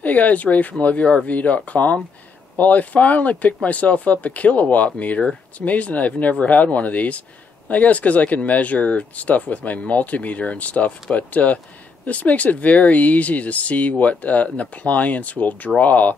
Hey guys, Ray from loveyourrv.com. Well, I finally picked myself up a Kill A Watt meter. It's amazing I've never had one of these. I guess because I can measure stuff with my multimeter and stuff, but uh, this makes it very easy to see what uh, an appliance will draw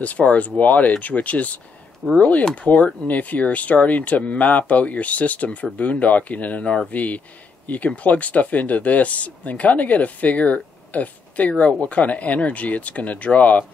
as far as wattage, which is really important if you're starting to map out your system for boondocking in an RV. You can plug stuff into this and kind of get a figure a figure out what kind of energy it's going to draw.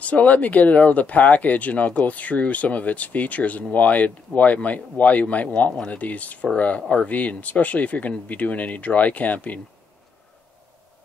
So let me get it out of the package and I'll go through some of its features and why it why it might why you might want one of these for uh, a RV and especially if you're going to be doing any dry camping.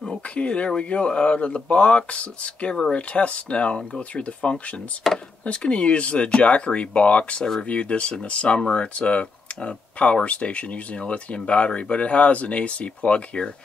Okay, there we go out of the box. Let's give her a test now and go through the functions. I'm just going to use the Jackery box. I reviewed this in the summer. It's a, a power station using a lithium battery, but it has an AC plug here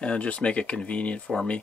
and just make it convenient for me.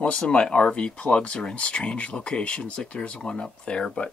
Most of my RV plugs are in strange locations, like there's one up there, but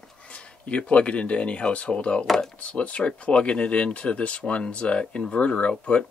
you can plug it into any household outlet. So let's try plugging it into this one's uh, inverter output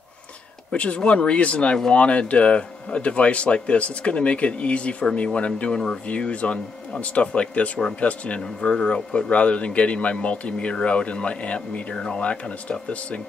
which is one reason I wanted uh, a device like this. It's going to make it easy for me when I'm doing reviews on, on stuff like this where I'm testing an inverter output rather than getting my multimeter out and my amp meter and all that kind of stuff. This thing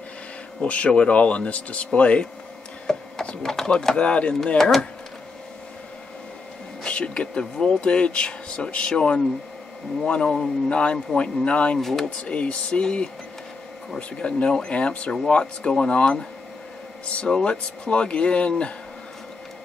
will show it all on this display. So we'll plug that in there. Should get the voltage, so it's showing 109.9 volts AC. Of course we got no amps or watts going on. So let's plug in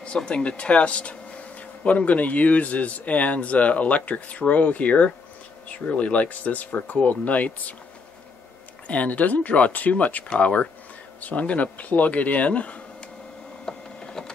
something to test. What I'm going to use is Ann's uh, electric throw here. She really likes this for cold nights. And it doesn't draw too much power, so I'm going to plug it in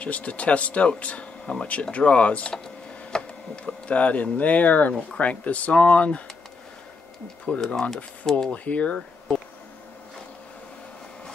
just to test out how much it draws. We'll put that in there and we'll crank this on. We'll put it on to full here.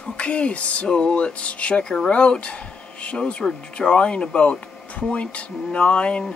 Okay, so let's check her out. Shows we're drawing about 0.9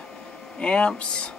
amps,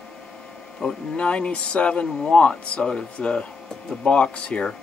about 97 watts out of the, the box here.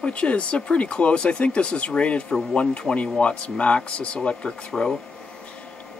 Which is uh, pretty close. I think this is rated for 120 watts max, this electric throw.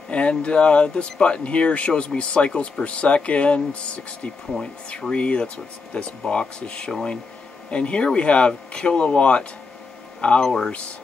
And uh, this button here shows me cycles per second, 60.3, that's what this box is showing. And here we have kilowatt hours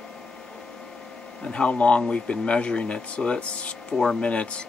and how long we've been measuring it. So that's four minutes.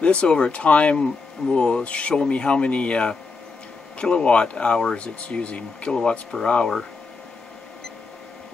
This over time will show me how many uh, kilowatt hours it's using, kilowatts per hour,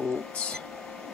volts,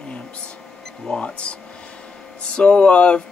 amps, watts. So uh,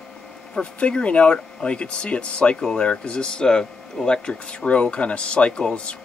for figuring out, oh, you could see it cycle there because this uh, electric throw kind of cycles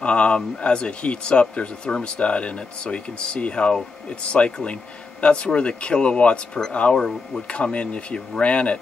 um, as it heats up there's a thermostat in it so you can see how it's cycling. That's where the kilowatts per hour would come in if you ran it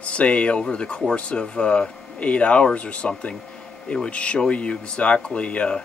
say over the course of uh, eight hours or something. It would show you exactly uh,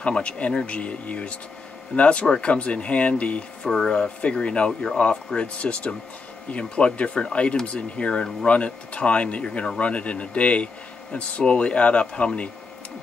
how much energy it used and that's where it comes in handy for uh, figuring out your off-grid system. You can plug different items in here and run it the time that you're going to run it in a day and slowly add up how many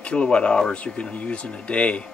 kilowatt hours you're going to use in a day.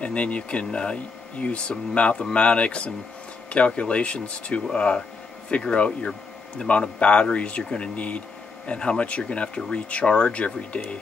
And then you can uh, use some mathematics and calculations to uh, figure out your the amount of batteries you're going to need and how much you're going to have to recharge every day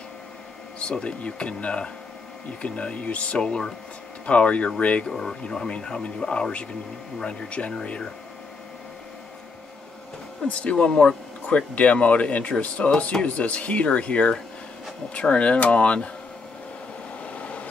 so that you can uh, you can uh, use solar power your rig or you know how many how many hours you can run your generator let's do one more quick demo to interest so let's use this heater here we'll turn it on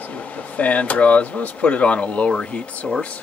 See what the fan draws. Let's put it on a lower heat source.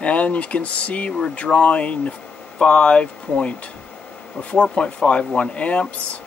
And you can see we're drawing 5 point, or 4.51 amps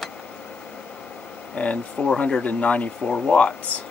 and 494 watts.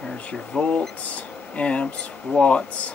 There's your volts, amps, watts.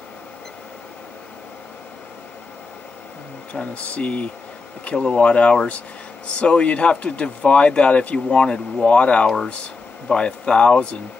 I'm trying to see the kilowatt hours. So you'd have to divide that if you wanted watt hours by a thousand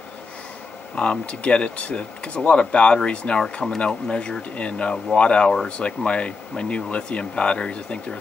um, to get it to because a lot of batteries now are coming out measured in uh, watt hours like my my new lithium batteries I think they're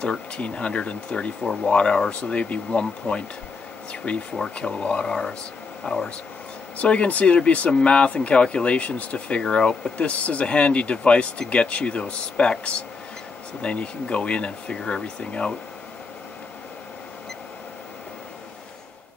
1334 watt hours so they'd be 1.34 kilowatt hours hours so you can see there'd be some math and calculations to figure out but this is a handy device to get you those specs So then you can go in and figure everything out.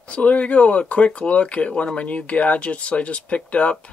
So there you go, a quick look at one of my new gadgets I just picked up.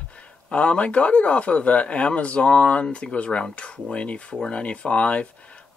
Um, I got it off of uh, Amazon, I think it was around $24.95.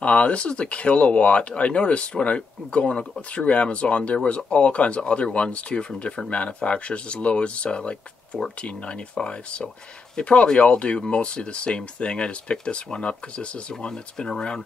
Uh, this is the Kill A Watt. I noticed when I going through Amazon, there was all kinds of other ones too from different manufacturers, as low as uh, like $14.95. So they probably all do mostly the same thing. I just picked this one up because this is the one that's been around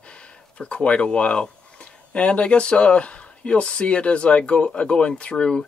for quite a while. And I guess uh, you'll see it as I go uh, going through,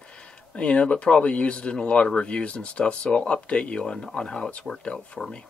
you know, but probably use it in a lot of reviews and stuff. So I'll update you on on how it's worked out for me.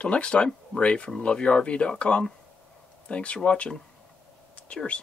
Till next time, Ray from LoveYourRV.com. Thanks for watching. Cheers.